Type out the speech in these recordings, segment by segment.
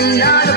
အကျ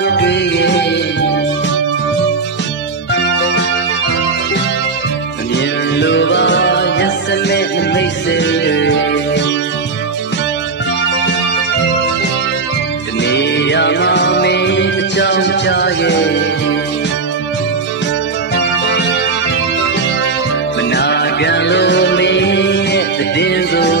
င်း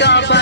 အ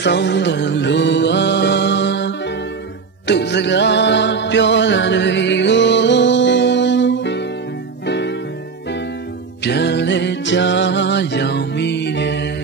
ဆုံးတယ်လို့ပါသူစကားပြောတာတွေကိုပြန်လဲကြားရောင်မိတယ်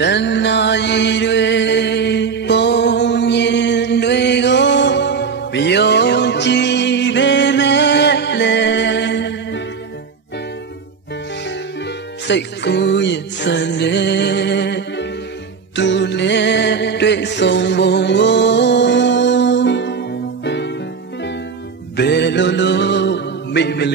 တဏှာရည်တွေ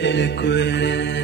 el recuerdo.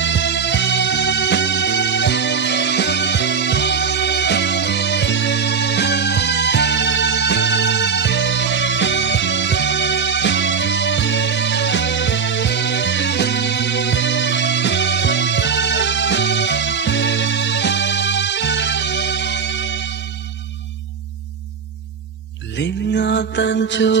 တ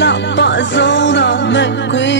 လာပါဆုံးတော့မကွေ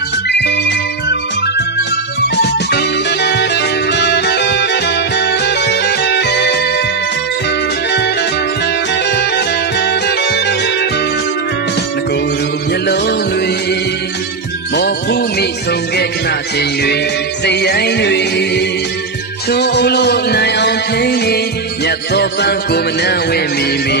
ကိုမနှံ့ဝဲမိမိ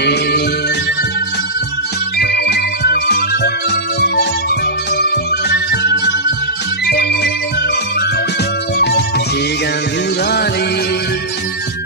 ဒီကံလူသားလေး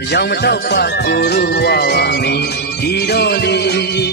အယောင်မတော့ပါကိုရဝဝမီဒီတော့လေး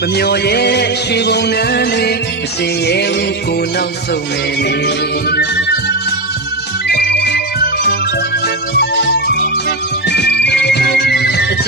မမျော်ရဲ့ရွှေဘုံနန်းလေးအစင်ရဲ့ကိုနောက်ဆုံးမယ်လေ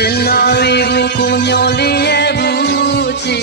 တင်နာတွေကိုကိုမျောလင်းရဲ့ဘူးချီ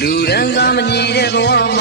လူရန်ကမညီတဲ့ဘဝ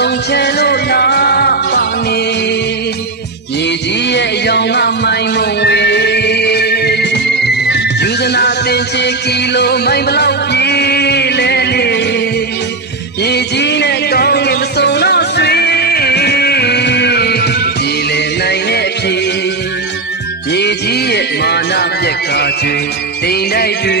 ချွေတိမ်တိုက်တွေ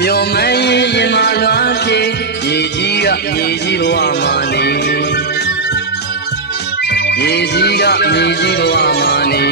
မျောမန်းရင်ရင်မလွားခေရေကြီးကရေကြီးဘဝမှာနေရေကြီးကရေကြီးဘဝမှာနေ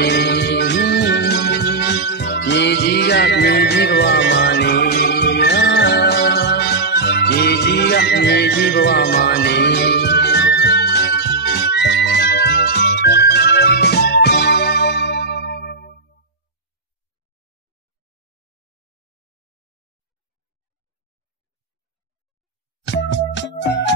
ရေကြီးကရေကြီးဘဝမှာနေရေကြီးကရေကြီးဘဝ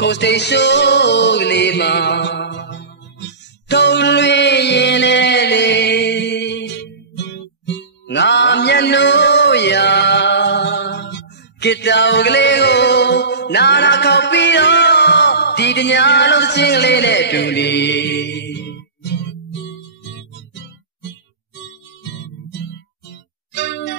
Cause they surely bound.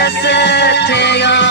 Yes, sir,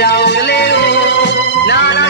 တောင်ကလေးကိုနာလာ